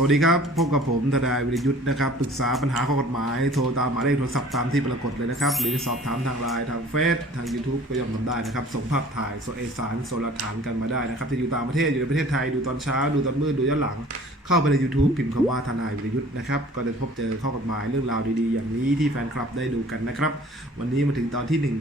สวัสดีครับ พบกับผมทนายวิรยุทธ์นะครับปรึกษาปัญหาข้อกฎหมาย โทรตามหมายเลขโทรศัพท์ตามที่ปรากฏเลยนะครับ หรือสอบถามทางไลน์ทางเฟซทาง YouTube ก็ย่อมทำได้นะครับ ส่งภาพถ่ายส่งเอกสารส่งหลักฐานกันมาได้นะครับที่อยู่ต่างประเทศอยู่ในประเทศไทยดูตอนเช้า ดูตอนมืดดูย้อนหลัง เข้าไปใน YouTube พิมพ์คำว่าทนายวิรยุทธ์นะครับก็จะพบเจอข้อกฎหมายเรื่องราวดีๆ อย่างนี้ที่แฟนคลับได้ดูกันนะครับวันนี้มาถึงตอนที่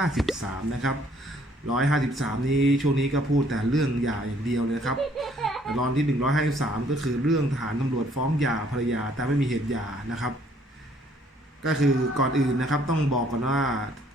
153 นะครับ153 นี้ช่วงนี้ก็พูดแต่เรื่องหย่าอย่างเดียวเลยครับ ตอนที่ 153 ก็คือเรื่องทหารตำรวจฟ้องหย่าภรรยา แต่ไม่มีเหตุหย่านะครับ ก็คือก่อนอื่นนะครับ ต้องบอกก่อนว่า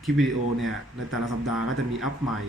คลิปวิดีโอเนี่ยในแต่ละสัปดาห์ก็จะมีอัพใหม่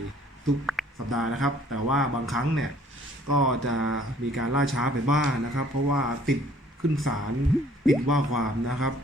ทุกสัปดาห์นะครับ แต่ว่าบางครั้งเนี่ยก็จะมีการล่าช้าไปบ้างนะครับ เพราะว่าติดขึ้นศาลติดว่าความนะครับ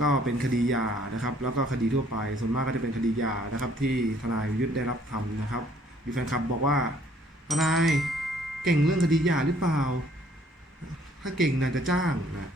ก็เป็นคดีหยานะครับ แล้วก็คดีทั่วไป ส่วนมากก็จะเป็นคดีหยานะครับ ที่ทนายยุทธได้รับทำนะครับ มีแฟนคลับบอกว่าทนาย ก่งเรื่องคดียาหรือเปล่า ถ้าเก่งน่าจะจ้างนะ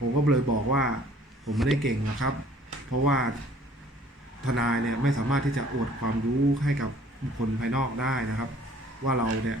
ผมก็เลยบอกว่า ผมไม่ได้เก่งนะครับ เพราะว่าทนายเนี่ยไม่สามารถที่จะอวดความรู้ให้กับบุคคลภายนอกได้นะครับ ว่าเราเนี่ย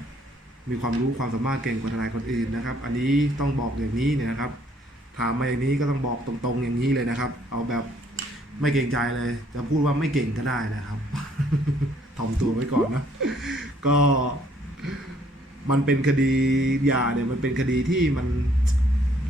มีความรู้ความสามารถเก่งกว่าทนายคนอื่นนะครับ อันนี้ต้องบอกอย่างนี้เนี่ยนะครับ ถามมาอย่างนี้ก็ต้องบอกตรงๆอย่างนี้เลยนะครับ เอาแบบไม่เกรงใจเลย จะพูดว่าไม่เก่งก็ได้นะครับถ่อมตัวไว้ก่อนนะ ก็ มันเป็นคดียาเนี่ยมันเป็นคดีที่มัน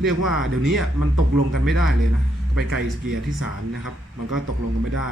เรียกว่าเดี๋ยวนี้อะมันตกลงกันไม่ได้เลยนะไปไกลเกลียที่ศาลนะครับ มันก็ตกลงกันไม่ได้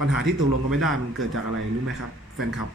ปัญหาที่ตกลงกันไม่ได้มันเกิดจากอะไรรู้ไหมครับ แฟนคลับ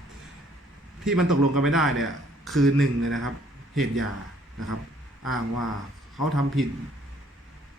ที่มันตกลงกันไม่ได้เนี่ย คือหนึ่งเลยนะครับ เหตุยานะครับ อ้างว่าเขาทำผิด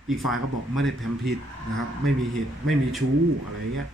อีกฝ่ายก็บอกไม่ได้ทำผิดนะครับ ไม่มีเหตุไม่มีชู้อะไรเงี้ย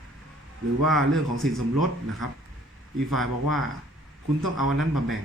หรือว่าเรื่องของสินสมรสนะครับ อีกฝ่ายบอกว่า คุณต้องเอาอันนั้นมาแบ่ง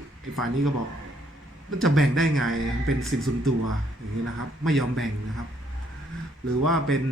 ไอีกฝ่ายนี้ก็บอก มันจะแบ่งได้ไงมันเป็นสินส่วนตัวอย่างนี้นะครับ ไม่ยอมแบ่งนะครับ หรือว่าเป็น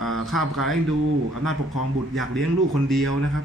อ่าข้าบการเลี้ยดูอำนาจปกครองบุตรอยากเลี้ยงลูกคนเดียวนะครับ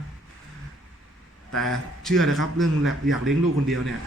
แต่เชื่อนะครับ เรื่องอยากเลี้ยงลูกคนเดียวเนี่ย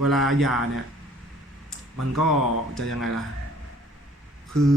เวลายาเนี่ย มันก็จะยังไงล่ะ คือ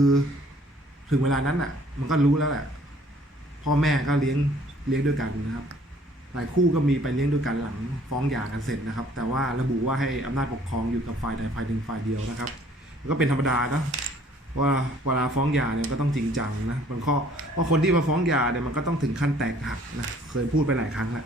ถึงเวลานั้นอะ มันก็รู้แล้วแหละพ่อแม่ก็เลี้ยงเลี้ยงด้วยกันนะครับ ลายคู่ก็มีไปเลี้ยงด้วยกันหลังฟ้องหย่ากันเสร็จนะครับ แต่ว่าระบุว่าให้อำนาจปกครองอยู่กับฝ่ายใดฝ่ายหนึ่งฝ่ายเดียวนะครับก็เป็นธรรมดานะว่าเวลาฟ้องหย่าเนี่ยก็ต้องจริงจังนะบางข้อว่าคนที่มาฟ้องหย่าเนี่ยมันก็ต้องถึงขั้นแตกหักนะเคยพูดไปหลายครั้งแล้ว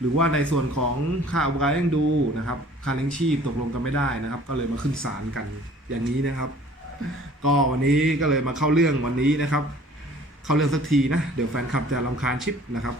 หรือว่าในส่วนของค่าอุปการเลี้ยงดูนะครับค่าเลี้ยงชีพตกลงกันไม่ได้นะครับ ก็เลยมาขึ้นศาลกันอย่างนี้นะครับ ก็วันนี้ก็เลยมาเข้าเรื่องวันนี้นะครับ เข้าเรื่องสักทีนะ เดี๋ยวแฟนคลับจะรำคาญชิปนะครับ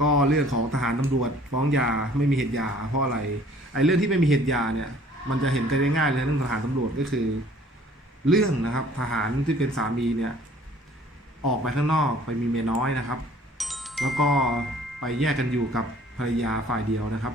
ก็เรื่องของทหารตำรวจฟ้องยาไม่มีเหตุยา เพราะอะไรไอ้เรื่องที่ไม่มีเหตุยาเนี่ย มันจะเห็นกันได้ง่ายเลยเรื่องทหารตำรวจก็คือ เรื่องนะครับทหารที่เป็นสามีเนี่ย ออกไปข้างนอกไปมีเมียน้อยนะครับ แล้วก็ไปแยกกันอยู่กับภรรยาฝ่ายเดียวนะครับ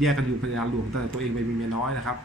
แยกกันอยู่ภรรยาหลวงแต่ตัวเองไปมีเมียน้อยนะครับ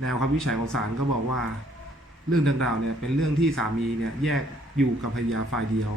แนวคำวิจัยของศาลก็บอกว่า เรื่องดังกล่าวเนี่ยเป็นเรื่องที่สามีเนี่ยแยกอยู่กับภรรยาฝ่ายเดียว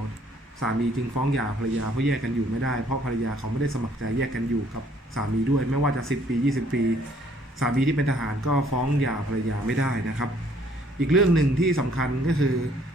สามีจึงฟ้องหย่าภรรยาเพราะแยกกันอยู่ไม่ได้ เพราะภรรยาเขาไม่ได้สมัครใจแยกกันอยู่กับสามีด้วย ไม่ว่าจะ 10 ปี 20 ปี สามีที่เป็นทหารก็ฟ้องหย่าภรรยาไม่ได้นะครับ อีกเรื่องหนึ่งที่สำคัญก็คือ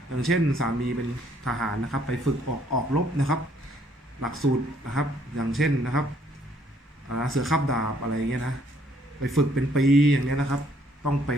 อย่างเช่น สามีเป็นทหารนะครับ ไปฝึกออกออกรบนะครับ หลักสูตรนะครับ อย่างเช่นนะครับเสือขับดาบอะไรเงี้ยนะไปฝึกเป็นปีอย่างเงี้ยนะครับ ต้องไป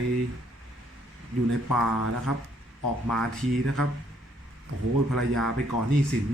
อยู่ในป่านะครับ ออกมาทีนะครับโอ้โหภรรยาไปก่อนหนี้สิน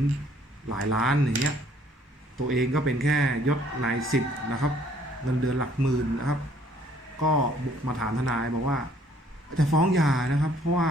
หลายล้านอย่างเงี้ยตัวเองก็เป็นแค่ยศนายสิบนะครับเงินเดือนหลักหมื่นนะครับ ก็บุกมาถามทนายบอกว่าจะฟ้องหย่านะครับ เพราะว่า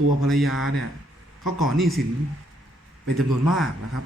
ตัวภรรยาเนี่ยเขาก่อนหนี้สินเป็นจำนวนมากนะครับ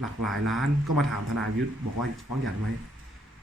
หลักหลายล้านก็มาถามทนายยุทธบอกว่าฟ้องหย่าไหม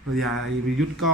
ภรรยายุทธก็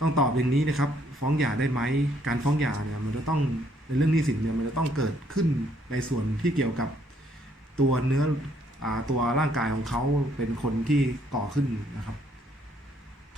ต้องตอบอย่างนี้นะครับ ฟ้องหย่าได้ไหมการฟ้องหย่าเนี่ยมันจะต้องในเรื่องหนี้สินเนี่ยมันจะต้องเกิดขึ้นในส่วนที่เกี่ยวกับตัวเนื้ออตัวร่างกายของเขาเป็นคนที่ก่อขึ้นนะครับ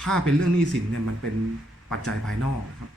ถ้าเป็นเรื่องหนี้สินเนี่ยมันเป็นปัจจัยภายนอกนะครับ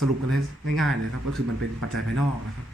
สรุปกันให้ง่ายๆเลยครับ ก็คือมันเป็นปัจจัยภายนอกนะครับ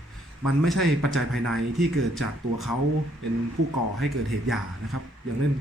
มันไม่ใช่ปัจจัยภายในที่เกิดจากตัวเขาเป็นผู้ก่อให้เกิดเหตุหย่านะครับ อย่างเช่น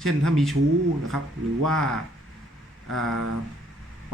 เช่นถ้ามีชู้นะครับ หรือว่า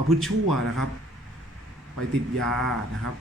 ประพฤติชั่วนะครับ ไปติดยานะครับ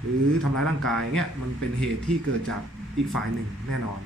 หรือทำร้ายร่างกายเงี้ยมันเป็นเหตุที่เกิดจากอีกฝ่ายหนึ่งแน่นอน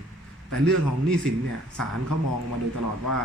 แต่เรื่องของหนี้สินเนี่ยศาลเขามองมาโดยตลอดว่า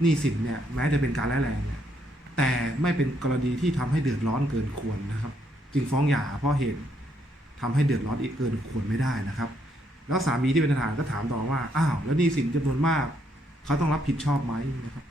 หนี้สินเนี่ยแม้จะเป็นการร้ายแรงเนี่ยแต่ไม่เป็นกรณีที่ทำให้เดือดร้อนเกินควรนะครับ จึงฟ้องหย่าเพราะเหตุทำให้เดือดร้อนอีกเกินควรไม่ได้นะครับ แล้วสามีที่เป็นทหารก็ถามต่อว่าอ้าวแล้วหนี่สินจำนวนมาก เขาต้องรับผิดชอบไหมนะครับ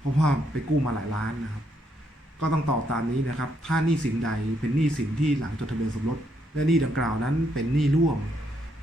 เพราะว่าไปกู้มาหลายล้านนะครับ ก็ต้องตอบตามนี้นะครับ ถ้าหนี้สินใดเป็นหนี้สินที่หลังจดทะเบียนสมรส และหนี้ดังกล่าวนั้นเป็นหนี้ร่วม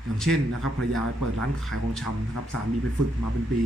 อย่างเช่นนะครับภรรยาไปเปิดร้านขายของชำนะครับสามีไปฝึกมาเป็นปี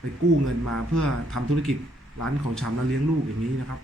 ไปกู้เงินมาเพื่อทำธุรกิจร้านของชำแล้วเลี้ยงลูกอย่างนี้นะครับ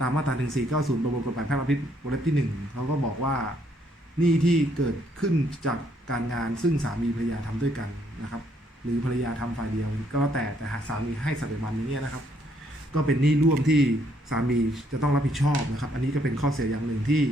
ตามมาตรา1490 ประมวลกฎหมายแพ่งและพิษวงเล็บที่หนึ่งเขาก็บอกว่าหนี้ที่เกิดขึ้นจากการงานซึ่งสามีภรรยาทำด้วยกันนะครับ หรือภรรยาทำฝ่ายเดียว ก็แล้วแต่แต่หากสามีให้สัตย์บัติอย่างนี้นะครับ ก็เป็นหนี้ร่วมที่สามีจะต้องรับผิดชอบนะครับ อันนี้ก็เป็นข้อเสียอย่างหนึ่งที่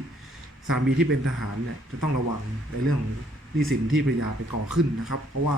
สามีที่เป็นทหารเนี่ยจะต้องระวังในเรื่องของหนี้สินที่ภรรยาไปก่อขึ้นนะครับ เพราะว่า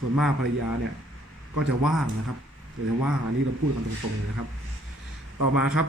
ส่วนมากภรรยาเนี่ยก็จะว่างนะครับจะว่างอันนี้เราพูดกันตรงๆเลยนะครับ ต่อมาครับ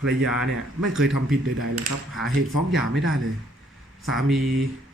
ภรรยาเนี่ยไม่เคยทำผิดใด ๆ เลยครับ หาเหตุฟ้องหย่าไม่ได้เลย สามี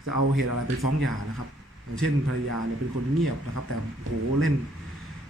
จะเอาเหตุอะไรไปฟ้องหย่านะครับ อย่างเช่นภรรยาเนี่ยเป็นคนเงียบนะครับ แต่โหเล่น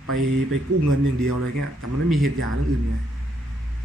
ไปไปกู้เงินอย่างเดียวเลยเงี้ยแต่มันไม่มีเหตุหยาเรื่องอื่นไง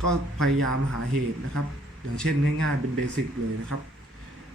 ก็พยายามหาเหตุนะครับ อย่างเช่นง่าย ๆ เป็นเบสิกเลยนะครับ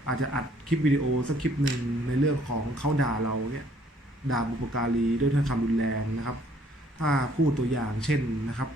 อาจจะอัดคลิปวิดีโอสักคลิปหนึ่งในเรื่องของเขาด่าเราเนี่ยด่าบุปการีด้วยถ้อยคำรุนแรงนะครับ ถ้าพูดตัวอย่างเช่นนะครับ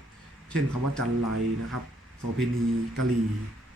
เช่นคำว่าจันไรนะครับโสเพณีกะลี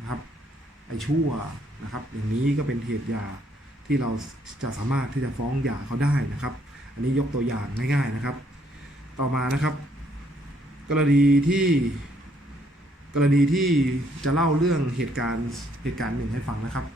นะครับไอชั่วนะครับ อย่างนี้ก็เป็นเหตุยาที่เราจะสามารถที่จะฟ้องหย่าเขาได้นะครับ อันนี้ยกตัวอย่างง่าย ๆนะครับ ต่อมานะครับ กรณีที่กรณีที่จะเล่าเรื่องเหตุการณ์เหตุการณ์หนึ่งให้ฟังนะครับ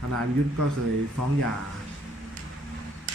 ทนายวิยุทธก็เคยฟ้องหย่า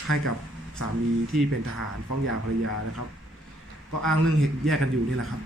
ให้กับสามีที่เป็นทหารฟ้องหย่าภรรยานะครับ ก็อ้างเรื่องเหตุแยกกันอยู่นี่แหละครับ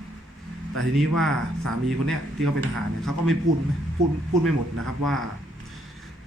แต่ทีนี้ว่าสามีคนเนี้ยที่เขาเป็นทหารเนี่ยเขาก็ไม่พูดพูดพูดไม่หมดนะครับว่า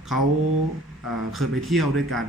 เขาเอ่อเคยไปเที่ยวด้วยกัน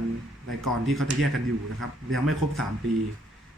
ในก่อนที่เขาจะแยกกันอยู่นะครับ ยังไม่ครบสามปี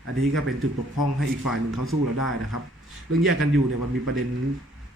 อันนี้ก็เป็นจุดบกพร่องให้อีกฝ่ายหนึ่งเขาสู้เราได้นะครับ เรื่องแยกกันอยู่เนี่ยมันมีประเด็น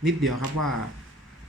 นิดเดียวครับว่า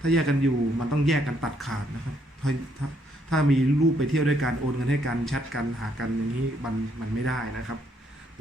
ถ้าแยกกันอยู่มันต้องแยกกันตัดขาดนะครับถ้าถ้ามีรูปไปเที่ยวด้วยกันโอนเงินให้กันแชทกันหากันอย่างนี้มันมันไม่ได้นะครับ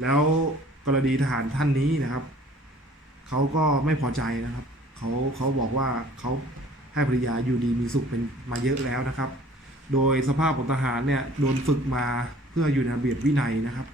แล้วกรณีทหารท่านนี้นะครับเขาก็ไม่พอใจนะครับเขาเขาบอกว่าเขาให้ภรรยาอยู่ดีมีสุขเป็นมาเยอะแล้วนะครับ โดยสภาพของทหารเนี่ยโดนฝึกมาเพื่ออยู่ในระเบียบวินัยนะครับ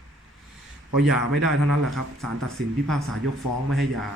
พอหย่าไม่ได้เท่านั้นแหละครับศาลตัดสินพิพากษายกฟ้องไม่ให้หย่า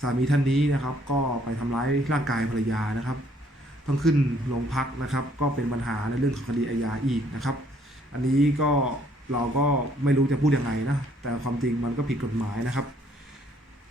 สามีท่านนี้นะครับ ก็ไปทำร้ายร่างกายภรรยานะครับต้องขึ้นโรงพักนะครับ ก็เป็นปัญหาในเรื่องของคดีอาญาอีกนะครับ อันนี้ก็เราก็ไม่รู้จะพูดยังไงนะแต่ความจริงมันก็ผิดกฎหมายนะครับ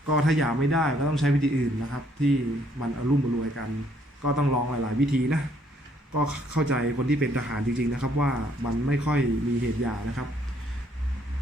ก็ถ้าหย่าไม่ได้ก็ต้องใช้วิธีอื่นนะครับ ที่มันอารมุ่มอรวยกัน ก็ต้องลองหลาย ๆ วิธีนะก็เข้าใจคนที่เป็นทหารจริง ๆ นะครับ ว่ามันไม่ค่อยมีเหตุหย่านะครับ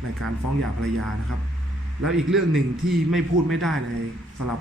ในการฟ้องหย่าภรรยานะครับ แล้วอีกเรื่องหนึ่งที่ไม่พูดไม่ได้เลยสำหรับ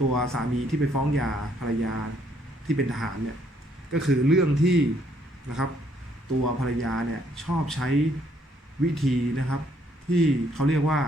ตัวสามีที่ไปฟ้องหย่าภรรยาที่เป็นทหารเนี่ยก็คือเรื่องที่นะครับ ตัวภรรยาเนี่ยชอบใช้วิธีนะครับ ที่เขาเรียกว่า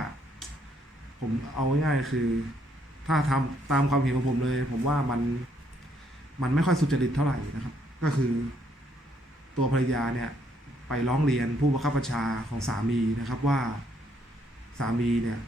ผมเอาง่ายๆคือ ถ้าทำตามความเห็นของผมเลย ผมว่ามันมันไม่ค่อยสุจริตเท่าไหร่นะครับ ก็คือ ตัวภรรยาเนี่ย ไปร้องเรียนผู้บังคับบัญชาของสามีนะครับว่าสามีเนี่ย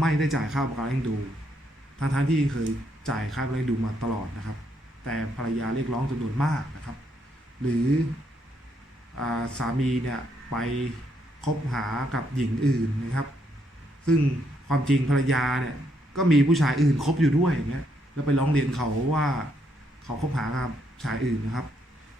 ไม่ได้จ่ายค่าบริการเลี้ยงดูทั้งทั้งที่เคยจ่ายค่าบริการเลี้ยงดูมาตลอดนะครับ แต่ภรรยาเรียกร้องจำนวนมากนะครับ หรืออสามีเนี่ยไปคบหากับหญิงอื่นนะครับ ซึ่งความจริงภรรยาเนี่ยก็มีผู้ชายอื่นคบอยู่ด้วยอย่างเงี้ยแล้วไปร้องเรียนเขาว่าเขาคบหากับชายอื่นนะครับ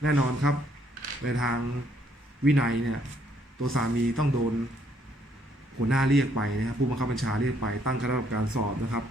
แน่นอนครับในทาง วินัยเนี่ยตัวสามีต้องโดนหัวหน้าเรียกไปนะครับผู้บังคับบัญชาเรียกไปตั้งคณะกรรมการสอบนะครับ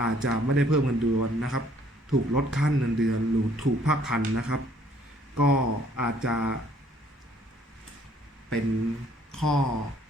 อาจจะไม่ได้เพิ่มเงินเดือนนะครับ ถูกลดขั้นเงินเดือนหรือถูกภาคทันนะครับ ก็อาจจะ เป็นข้อ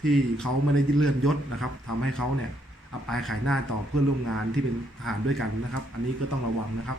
ที่เขาไม่ได้เลื่อนยศนะครับทำให้เขาเนี่ยอับอายขายหน้าต่อเพื่อนร่วมงานที่เป็นทหารด้วยกันนะครับ อันนี้ก็ต้องระวังนะครับ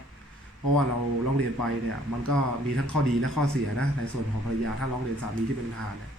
เพราะว่าเราร้องเรียนไปเนี่ย มันก็มีทั้งข้อดีและข้อเสียนะในส่วนของภรรยาถ้าร้องเรียนสามีที่เป็นทหารเนี่ย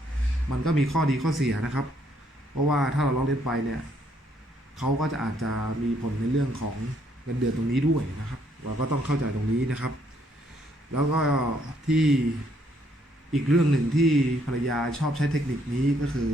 มันก็มีข้อดีข้อเสียนะครับ เพราะว่าถ้าเราร้องเรียนไปเนี่ยเขาก็จะอาจจะมีผลในเรื่องของเงินเดือนตรงนี้ด้วยนะครับ เราก็ต้องเข้าใจตรงนี้นะครับ แล้วก็ที่อีกเรื่องหนึ่งที่ภรรยาชอบใช้เทคนิคนี้ก็คือ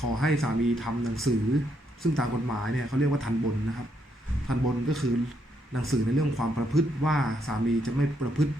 ขอให้สามีทำหนังสือ ซึ่งตามกฎหมายเนี่ยเขาเรียกว่าทันบนนะครับ ทันบนก็คือ หนังสือในเรื่องความประพฤติว่าสามีจะไม่ประพฤติ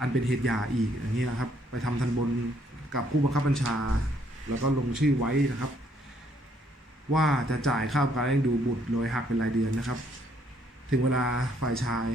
อันเป็นเหตุยาอีกอย่างนี้นะครับ ไปทำทันบนกับผู้บังคับบัญชา แล้วก็ลงชื่อไว้นะครับ ว่าจะจ่ายค่าการเลี้ยงดูบุตรโดยหักเป็นรายเดือนนะครับ ถึงเวลาฝ่ายชาย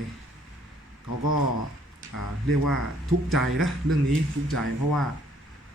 เขาก็าเรียกว่าทุกข์ใจนะเรื่องนี้ทุกข์ใจเพราะว่า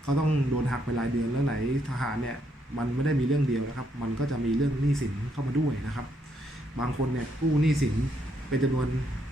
เขาต้องโดนหักเป็นรายเดือนแล้วไหนทหารเนี่ยมันไม่ได้มีเรื่องเดียวนะครับ มันก็จะมีเรื่องหนี้สินเข้ามาด้วยนะครับ บางคนเนี่ยกู้หนี้สินเป็นจำนวน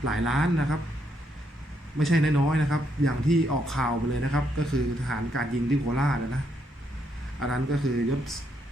หลายล้านนะครับ ไม่ใช่น้อยๆนะครับ อย่างที่ออกข่าวไปเลยนะครับ ก็คือทหารการยิงที่โคราชนะนะอันนั้นก็คือยศ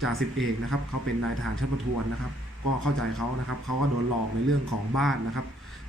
จ่าสิบเอกนะครับเขาเป็นนายทหารชั้นประทวนนะครับ ก็เข้าใจเขานะครับเขาก็โดนหลอกในเรื่องของบ้านนะครับ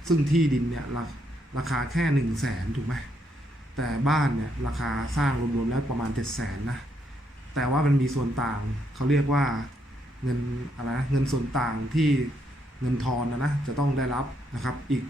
ซึ่งที่ดินเนี่ยราราคาแค่หนึ่งแสนถูกไหมแต่บ้านเนี่ยราคาสร้างรวมๆแล้วประมาณเจ็ดแสนนะแต่ว่ามันมีส่วนต่างเขาเรียกว่าเงินอะไรนะเงินส่วนต่างที่ เงินทอนนะนะจะต้องได้รับนะครับอีก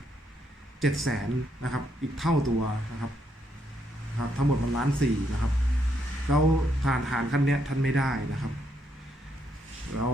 เจ็ดแสนนะครับอีกเท่าตัวนะครับครับทั้งหมดมันล้านสี่นะครับแล้วผ่านฐานขั้นเนี้ยท่านไม่ได้นะครับแล้ว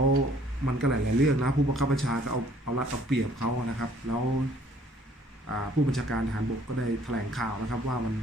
มันก็หลาย ๆ เรื่องนะผู้บังคับบัญชาก็เอาเอารัดเอาเปรียบเขานะครับ แล้วผู้บัญชาการทหารบกก็ได้แถลงข่าวนะครับ ว่ามัน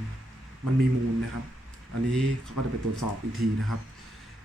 มันมีมูลนะครับ อันนี้เขาก็จะไปตรวจสอบอีกทีนะครับ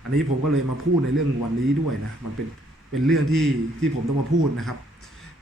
อันนี้ผมก็เลยมาพูดในเรื่องวันนี้ด้วยนะมันเป็น เป็นเรื่องที่ที่ผมต้องมาพูดนะครับ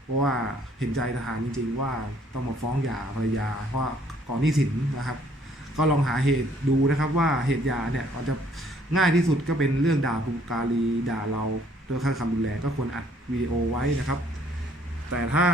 เพราะว่าเห็นใจทหารจริง ๆ ว่าต้องมาฟ้องหย่าภรรยา เพราะก่อนหนี้สินนะครับ ก็ลองหาเหตุดูนะครับ ว่าเหตุหย่าเนี่ยอาจจะง่ายที่สุดก็เป็นเรื่องด่าบุการีด่าเราด้วยค่าคำรุนแรงก็ควรอัดวีดีโอไว้นะครับ แต่ถ้า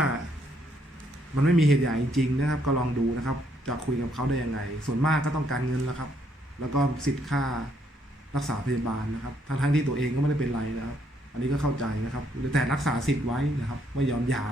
มันไม่มีเหตุหย่าจริงๆนะครับ ก็ลองดูนะครับ จะคุยกับเขาได้ยังไง ส่วนมากก็ต้องการเงินแล้วครับ แล้วก็สิทธิ์ค่ารักษาพยาบาลนะครับทั้งทั้งๆที่ตัวเองก็ไม่ได้เป็นไรนะครับ อันนี้ก็เข้าใจนะครับแต่รักษาสิทธิ์ไว้นะครับ ไม่ยอมหย่า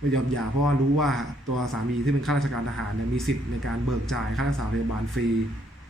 ไม่ยอมหย่าเพราะว่ารู้ว่าตัวสามีที่เป็นข้าราชการทหารเนี่ยมีสิทธิ์ในการเบิกจ่ายค่ารักษาพยาบาลฟรี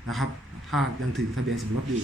นะครับ ถ้ายังถือทะเบียนสมรสอยู่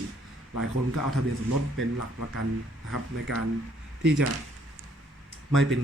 หลายคนก็เอาทะเบียนสมรสเป็นหลักประกันนะครับ ในการที่จะไม่เป็น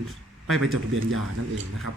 ไม่ไปจดทะเบียนหย่านั่นเองนะครับ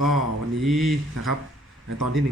ก็วันนี้นะครับ ในตอนที่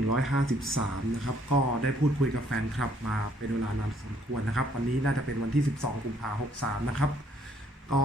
153 นะครับ ก็ได้พูดคุยกับแฟนคลับมาเป็นเวลานานสมควรนะครับ วันนี้น่าจะเป็นวันที่ 12 กุมภาพันธ์ 63 นะครับ ก็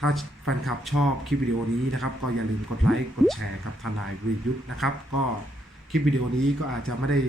ถ้าแฟนคลับชอบคลิปวิดีโอนี้นะครับ ก็อย่าลืมกดไลค์ กดแชร์กับทนายวียุทธนะครับ ก็คลิปวิดีโอนี้ก็อาจจะไม่ได้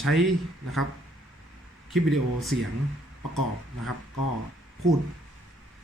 ใช้นะครับ คลิปวิดีโอเสียงประกอบนะครับ ก็พูด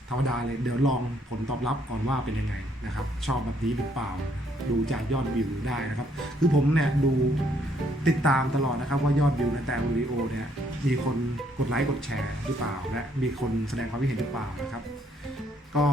ธรรมดาเลย เดี๋ยวลองผลตอบรับก่อนว่าเป็นยังไงนะครับ ชอบแบบนี้หรือเปล่า ดูจากยอดวิวได้นะครับ คือผมเนี่ยดูติดตามตลอดนะครับว่ายอดวิวในแต่วิดีโอเนี่ยมีคนกดไลค์กดแชร์หรือเปล่า และมีคนแสดงความคิดเห็นหรือเปล่านะครับ ก็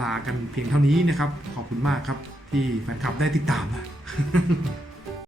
ลากันเพียงเท่านี้นะครับ ขอบคุณมากครับที่แฟนคลับได้ติดตามนะ